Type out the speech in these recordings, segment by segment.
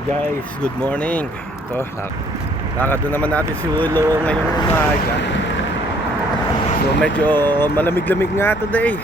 Hey guys, good morning. Ito, lakad na naman natin si Willow ngayong umaga. So medyo malamig-lamig nga today.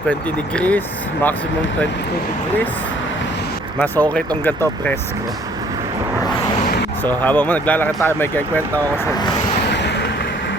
20 degrees, maximum 22 degrees. Mas okay tong ganito, presko. So habang naglalakad tayo, may kikwento ako sa.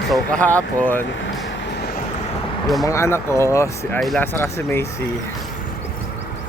So kahapon, yung mga anak ko, si Ayla saka si Macy,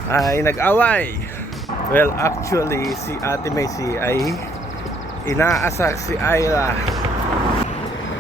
ay nag-away. Well, actually, si Ate Macy ay inaasar si Ayla.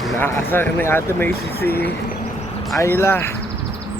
Inaasar ni Ate Macy si Ayla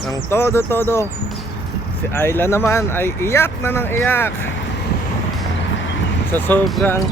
ng todo-todo. Si Ayla naman ay iyak na ng iyak. Sa sobrang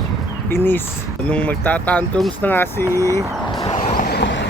inis. Nung magtatantrums na nga si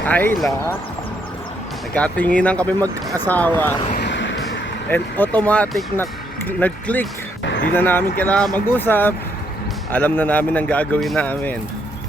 Ayla, nagkatinginan kami mag-asawa. And automatic na nag-click. Di na namin kailangan mag-usap. Alam na namin ang gagawin namin.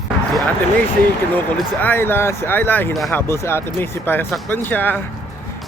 Si Ate Macy, kinukulit si Ayla. Si Ayla, hinahabol si Ate Macy para saktan siya.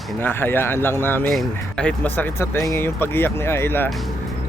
Hinahayaan lang namin. Kahit masakit sa tenga yung pag-iyak ni Ayla,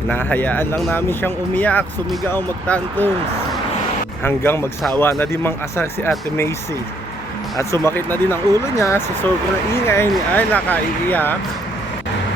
hinahayaan lang namin siyang umiyak, sumigaw, magtantrums. Hanggang magsawa na din mang asar si Ate Macy. At sumakit na din ang ulo niya sa sobrang ingay ni Ayla kaiiyak.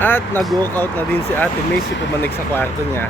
At nag-walkout na din si Ate Macy pumanik sa kwarto niya.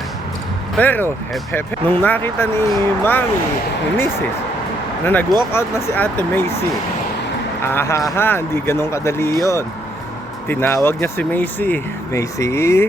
Pero, hep hep hep, nung nakita ni Mami, ni Mrs. na nag-walkout na si Ate Macy, ahaha, hindi ganun kadali yon. Tinawag niya si Macy, Macy,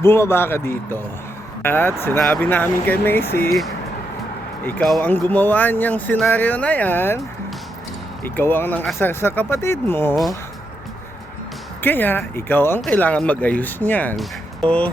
bumaba ka dito. At sinabi namin kay Macy, ikaw ang gumawa niyang senaryo na yan, ikaw ang nang asar sa kapatid mo, kaya, ikaw ang kailangan mag-ayos niyan. So,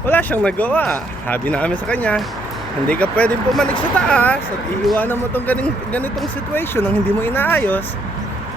wala siyang nagawa. Habi namin sa kanya, hindi ka pwedeng pumanik sa taas at iiwanan mo tong ganing, ganitong situation nang hindi mo inaayos.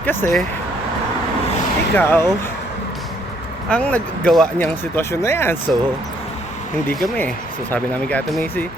Kasi, ikaw ang naggawa niyang sitwasyon na yan. So, hindi kami. So, sabi namin kay Ate Macy,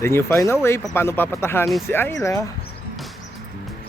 then you find a way, paano papatahanin si Ayla,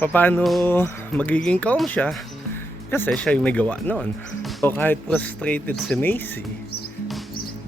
paano magiging calm siya, kasi siya yung may gawa noon. So kahit frustrated si Macy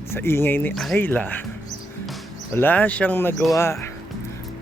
sa ingay ni Ayla, wala siyang nagawa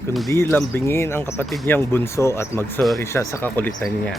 kundi lambingin ang kapatid niyang bunso at magsorry siya sa kakulitan niya.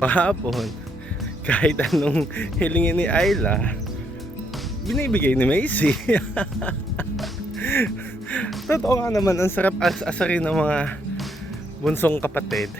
Kahapon, kahit anong hilingin ni Ayla, binibigay ni Macy. Totoo nga naman, ang sarap as asarin ng mga bunsong kapatid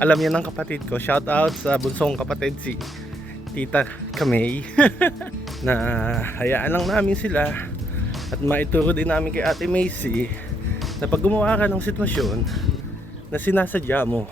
alam niya ng kapatid ko. Shout out sa bunsong kapatid si Tita Kamay. na hayaan lang namin sila at maituro din namin kay Ate Macy na pag gumawa ka ng sitwasyon na sinasadya mo,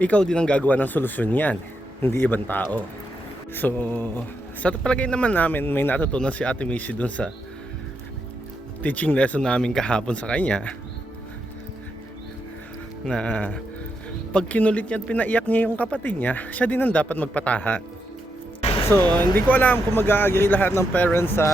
ikaw din ang gagawa ng solusyon yan, hindi ibang tao. So, sa palagay naman namin, may natutunan si Ate Macy dun sa teaching lesson namin kahapon sa kanya na pag kinulit niya at pinaiyak niya yung kapatid niya, siya din ang dapat magpatahan. So, hindi ko alam kung mag-agree lahat ng parents sa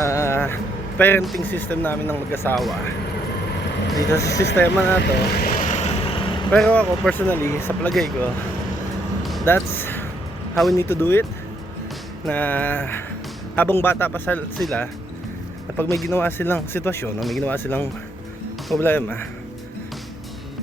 parenting system namin ng mag-asawa. Dito sa sistema na to. Pero ako personally, sa palagay ko, that's how we need to do it. Na habang bata pa sila, na pag may ginawa silang sitwasyon o may ginawa silang problema,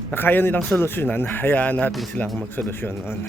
na kaya nilang solusyonan, hayaan natin silang magsolusyon noon.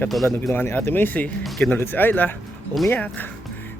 Katulad ng ginawa ni Ate Macy, kinulit si Ayla, umiyak,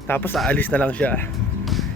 tapos aalis na lang siya.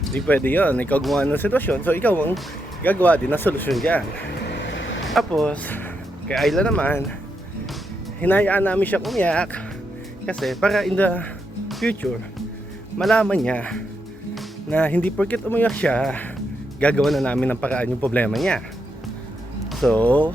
Hindi pwede yon ikaw gumawa ng sitwasyon, so ikaw ang gagawa din ng solusyon dyan. Tapos, kay Ayla naman, hinayaan namin siya umiyak, kasi para in the future, malaman niya na hindi porket umiyak siya, gagawa na namin ng paraan yung problema niya. So,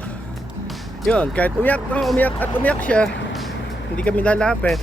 yun, kahit umiyak na umiyak at umiyak siya, hindi kami lalapit.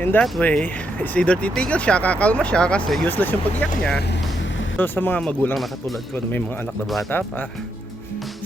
And that way, is either titigil siya, kakalma siya kasi useless yung pag-iyak niya. So sa mga magulang na katulad ko na may mga anak na bata pa,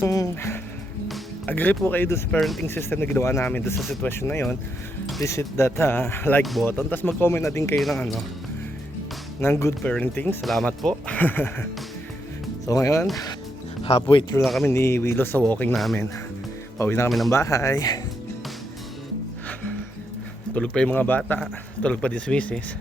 kung agree po kayo dun sa parenting system na ginawa namin dun sa sitwasyon na yon, please hit that uh, like button, tapos mag-comment na din kayo ng ano, ng good parenting. Salamat po. so ngayon, halfway through na kami ni Willow sa walking namin. Pauwi na kami ng bahay. Tulog pa yung mga bata. Tulog pa din si Mrs.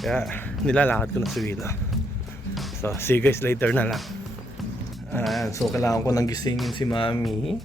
Kaya nilalakad ko na si Willa. So, see you guys later na lang. Ayan, so kailangan ko nang gisingin si Mami.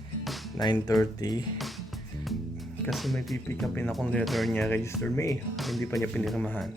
9.30. Kasi may pipick upin akong letter niya register May. Hindi pa niya pinirmahan.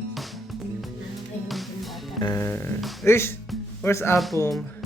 Uh, Ish! Where's Apom?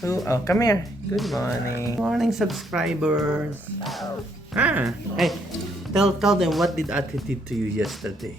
Oh, oh, come here. Good morning. Morning, subscribers. Ah, hey, tell tell them what did Ate did to you yesterday?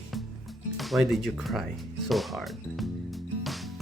Why did you cry so hard?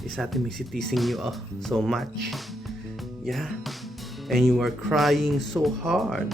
Is Ate Missy teasing you oh, so much? Yeah, and you were crying so hard.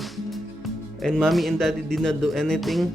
And mommy and daddy did not do anything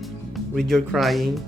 with your crying.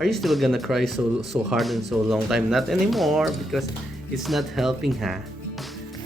Are you still gonna cry so so hard and so long time? Not anymore because it's not helping, huh?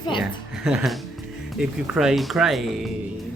Yeah. if you cry, you cry.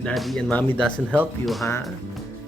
Daddy and mommy doesn't help you, huh?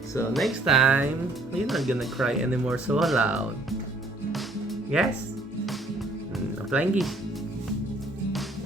So next time, you're not gonna cry anymore so loud. Yes? Mm, Flangy.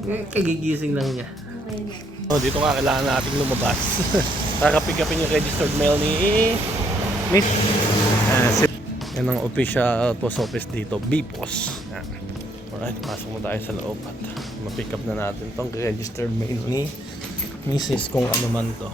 Eh, Kagigising lang niya. Oh, dito nga kailangan nating lumabas. Para pick upin yung registered mail ni Miss. Ah, si yan ang official post office dito, BPOS. Yan. Alright, pasok mo tayo sa loob at ma-pick up na natin tong registered mail ni Mrs. kung ano man to.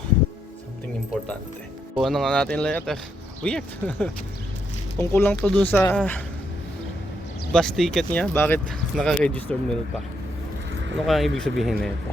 Something importante. Kuha na nga natin letter. Weird. Tungkol lang to dun sa bus ticket niya. Bakit naka-registered mail pa? Ano kaya ibig sabihin na ito?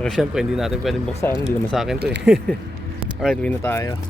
Pero syempre, hindi natin pwedeng buksan. Hindi naman sa akin to eh. Alright, uwi na tayo.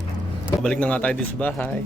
Pabalik na nga tayo dito sa bahay.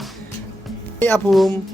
Hey, Apum!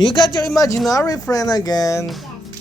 You got your imaginary friend again.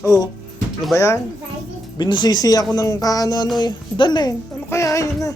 Oh, ano ba yan? Binusisi ako ng kaano-ano eh. Dali, ano kaya yun na?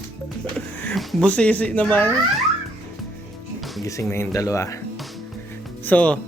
Busisi naman. Gising na yung dalawa. So,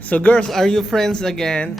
so girls, are you friends again?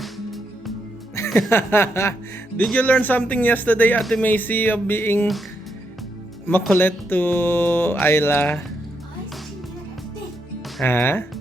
Did you learn something yesterday, Ate Macy, of being makulit to Ayla? Ha?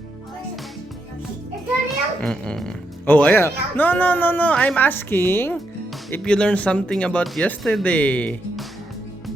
Mm-mm. Oh, yeah. No, no, no, no. I'm asking if you learned something about yesterday.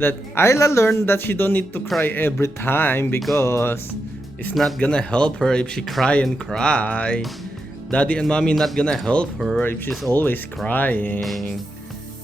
That Ayla learned that she don't need to cry every time because it's not gonna help her if she cry and cry. Daddy and mommy not gonna help her if she's always crying.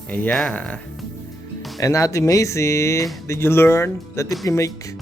Yeah. And Ate Macy, did you learn that if you make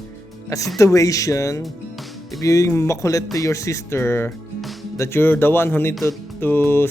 a situation, if you makulit to your sister, that you're the one who need to to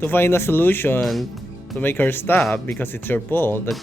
to find a solution to make her stop because it's your fault that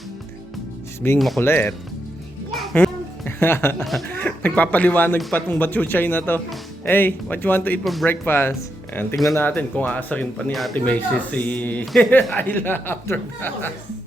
she's being makulit. Hmm? Nagpapaliwanag pa tong batsuchay na to. Hey, what you want to eat for breakfast? And tingnan natin kung aasarin pa ni Ate Macy si Ayla after that.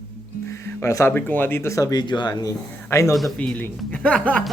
Well, sabi ko nga dito sa video, honey, I know the feeling.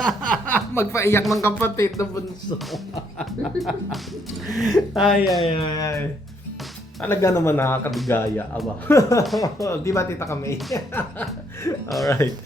Magpaiyak ng kapatid na bunso. ay, ay, ay, ay. Talaga naman nakakabigaya, aba. Di ba, Tita Kamay? Alright.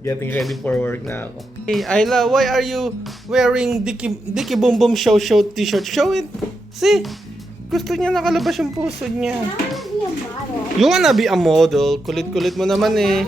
Getting ready for work na ako. Hey, Ayla, why are you wearing Dicky, Dicky Boom Boom Show Show t-shirt? Show it. See? Gusto niya nakalabas yung puso niya. I wanna be a model. You wanna be a model? Kulit-kulit mo naman eh.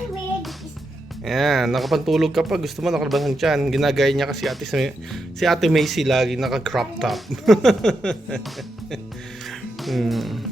Ayan, nakapantulog ka pa. Gusto mo nakalabas ang tiyan. Ginagaya niya kasi ate, si ate Macy lagi naka-crop top. hmm.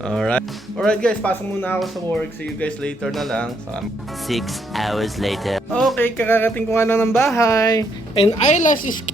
Alright. Alright guys, pasok muna ako sa work. See you guys later na lang. Salamat. Six hours later. Okay, kakarating ko nga lang ng bahay. And eyelash is...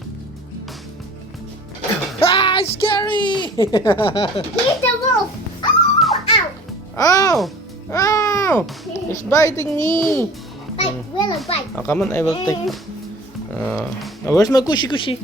ah, scary! He's the wolf. Oh, ow. Ow! It's biting me! Bite, Willow, bite. Oh, come on, I will take. Uh, oh, where's my cushy cushy?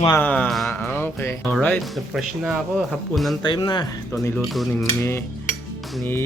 Mwah! Okay. Alright, fresh na ako. Hapunan time na. Ito niluto ni, ni, ni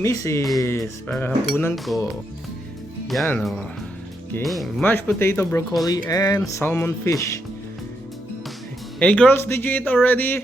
Mrs. Para hapunan ko. Yan, oh. Okay. Mashed potato, broccoli, and salmon fish. Hey girls, did you eat already?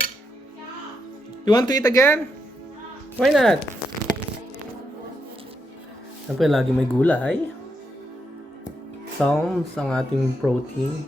You want to eat again? Why not? Siyempre, lagi may gulay. Psalms ang ating protein.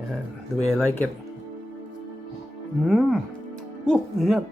Yan, the way I like it. Mmm. Oh, ingat.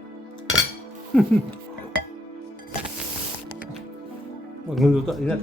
Huwag mo luto, ingat.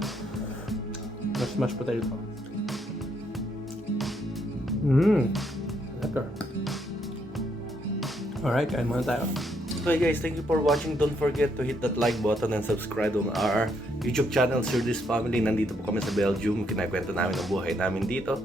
Mas mashed potato. Mmm. Lekker. Alright, kain muna tayo. So hey guys, thank you for watching. Don't forget to hit that like button and subscribe on our YouTube channel, Sir This Family. Nandito po kami sa Belgium. Kinakwento namin ang buhay namin dito.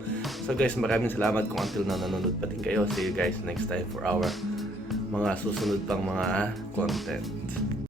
So guys, maraming salamat kung until na nanonood pa din kayo. See you guys next time for our mga susunod pang mga content.